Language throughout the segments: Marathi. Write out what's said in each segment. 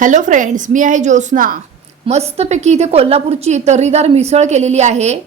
हॅलो फ्रेंड्स मी आहे ज्योत्स्ना. मस्तपैकी इथे कोल्हापूरची तर्रीदार मिसळ केलेली आहे.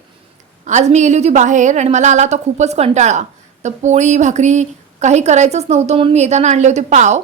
आज मी गेली होती बाहेर आणि मला आला आता खूपच कंटाळा. तर पोळी भाकरी काही करायचंच नव्हतं म्हणून मी येताना आणले होते पाव.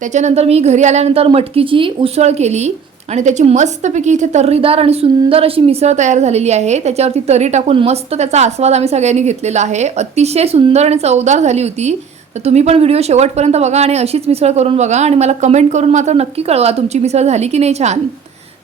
त्याच्यानंतर मी घरी आल्यानंतर मटकीची उसळ केली आणि त्याची मस्तपैकी इथे तर्रीदार आणि सुंदर अशी मिसळ तयार झालेली आहे. त्याच्यावरती तरी टाकून मस्त त्याचा आस्वाद आम्ही सगळ्यांनी घेतलेला आहे. अतिशय सुंदर आणि चवदार झाली होती. तर तुम्ही पण व्हिडिओ शेवटपर्यंत बघा आणि अशीच मिसळ करून बघा आणि मला कमेंट करून मात्र नक्की कळवा तुमची मिसळ झाली की नाही छान.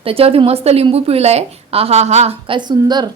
त्याच्यावरती मस्त लिंबू पिळला आहे आहा हा हा काय सुंदर.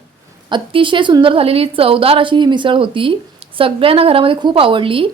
अतिशय सुंदर झालेली चवदार अशी ही मिसळ होती. सगळ्यांना घरामध्ये खूप आवडली.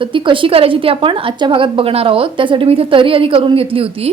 तर ती कशी करायची ती आपण आजच्या भागात बघणार आहोत. त्यासाठी मी इथे तरी आधी करून घेतली होती.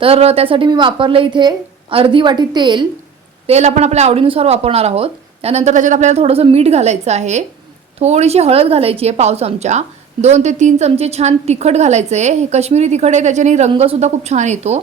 तर त्यासाठी मी वापरले इथे अर्धी वाटी तेल. तेल आपण आपल्या आवडीनुसार वापरणार आहोत. त्यानंतर त्याच्यात आपल्याला थोडंसं मीठ घालायचं आहे. थोडीशी हळद घालायची आहे पाव चमचा. दोन ते तीन चमचे छान तिखट घालायचं आहे. हे काश्मीरी तिखट आहे त्याच्याने रंगसुद्धा खूप छान येतो.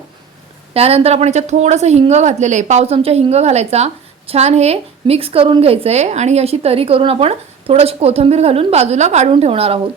त्यानंतर आपण याच्यात थोडंसं हिंग घातलेलं आहे. पाव चमचा हिंग घालायचा. छान हे मिक्स करून घ्यायचं आहे आणि अशी तरी करून आपण थोडंशी कोथिंबीर घालून बाजूला काढून ठेवणार आहोत.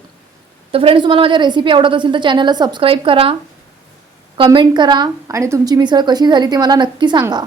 तर फ्रेंड्स तुम्हाला माझ्या रेसिपी आवडत असेल तर चॅनलला सबस्क्राईब करा कमेंट करा आणि तुमची मिसळ कशी झाली ते मला नक्की सांगा.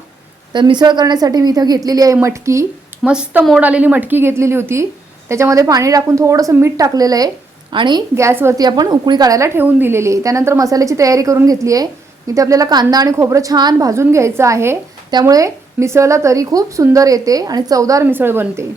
तर मिसळ करण्यासाठी मी इथं घेतलेली आहे मटकी. मस्त मोड आलेली मटकी घेतलेली होती. त्याच्यामध्ये पाणी टाकून थोडंसं मीठ टाकलेलं आहे आणि गॅसवरती आपण उकळी काढायला ठेवून दिलेली आहे. त्यानंतर मसाल्याची तयारी करून घेतली आहे. इथे आपल्याला कांदा आणि खोबरं छान भाजून घ्यायचं आहे. त्यामुळे मिसळला तरी खूप सुंदर येते आणि चवदार मिसळ बनते.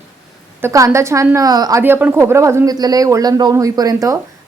तर कांदा छान आधी आपण खोबरं भाजून घेतलेलं आहे गोल्डन ब्राऊन होईपर्यंत.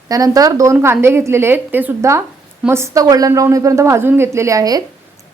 त्यानंतर दोन कांदे घेतलेले आहेत. ते सुद्धा मस्त गोल्डन ब्राऊन होईपर्यंत भाजून घेतलेले आहेत.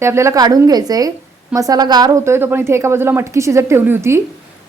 ते आपल्याला काढून घ्यायचं आहे मसाला गार होतोय तो पण इथे एका बाजूला मटकी शिजत ठेवली होती.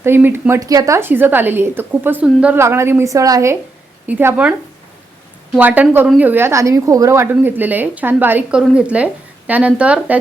तर ही मिट मटकी आता शिजत आलेली आहे. तर खूपच सुंदर लागणारी मिसळ आहे. इथे आपण वाटण करून घेऊयात. आधी मी खोबरं वाटून घेतलेलं आहे. छान बारीक करून घेतलं आहे त्यानंतर त्यात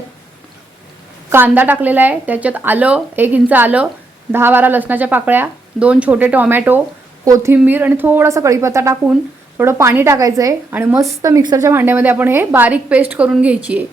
कांदा टाकलेला आहे. त्याच्यात आलं एक इंच आलं दहा बारा लसणाच्या पाकळ्या दोन छोटे टोमॅटो कोथिंबीर आणि थोडासा कढीपत्ता टाकून थोडं पाणी टाकायचं आहे आणि मस्त मिक्सरच्या भांड्यामध्ये आपण हे बारीक पेस्ट करून घ्यायची आहे.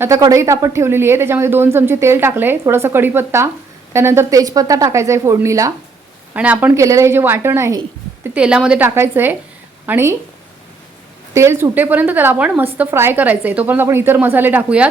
आता कढई तापत ठेवलेली आहे. त्याच्यामध्ये दोन चमचे तेल टाकलं आहे थोडासा कढीपत्ता त्यानंतर तेजपत्ता टाकायचा आहे फोडणीला. आणि आपण केलेलं हे जे वाटण आहे ते तेलामध्ये टाकायचं आहे आणि तेल सुटेपर्यंत त्याला आपण मस्त फ्राय करायचं आहे तोपर्यंत आपण इतर मसाले टाकूयात.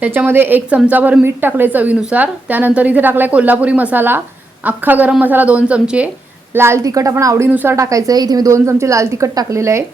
त्याच्यामध्ये एक चमचाभर मीठ टाकलं आहे चवीनुसार. त्यानंतर इथे टाकला आहे कोल्हापुरी मसाला अख्खा गरम मसाला दोन चमचे. लाल तिखट आपण आवडीनुसार टाकायचं आहे इथे मी दोन चमचे लाल तिखट टाकलेलं आहे.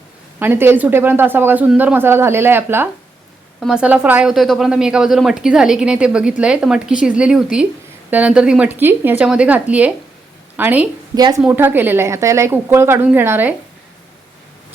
आणि तेल सुटेपर्यंत असा बघा सुंदर मसाला झालेला आहे आपला. तर मसाला फ्राय होतो आहे तोपर्यंत मी एका बाजूला मटकी झाली की नाही ते बघितलं आहे तर मटकी शिजलेली होती. त्यानंतर ती मटकी याच्यामध्ये घातली आहे. आणि गॅस मोठा केलेला आहे. आता याला एक उकळ काढून घेणार आहे.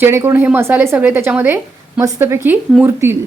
जेणेकरून हे मसाले सगळे त्याच्यामध्ये मस्तपैकी मुरतील.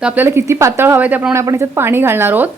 तर आपल्याला किती पातळ हवं आहे त्याप्रमाणे आपण याच्यात पाणी घालणार आहोत.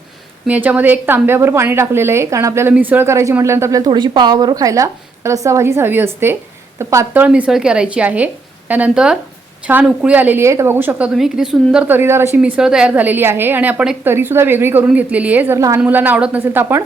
मी याच्यामध्ये एक तांब्याभर पाणी टाकलेलं आहे. कारण आपल्याला मिसळ करायची म्हटल्यानंतर आपल्याला थोडीशी पावाबरोबर खायला रस्सा भाजीच हवी असते. तर पातळ मिसळ करायची आहे. त्यानंतर छान उकळी आलेली आहे. तर बघू शकता तुम्ही किती सुंदर तरीदार अशी मिसळ तयार झालेली आहे. आणि आपण एक तरीसुद्धा वेगळी करून घेतलेली आहे. जर लहान मुलांना आवडत नसेल तर आपण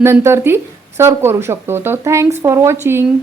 नंतर ती सर्व करू शकतो. तर थँक्स फॉर वॉचिंग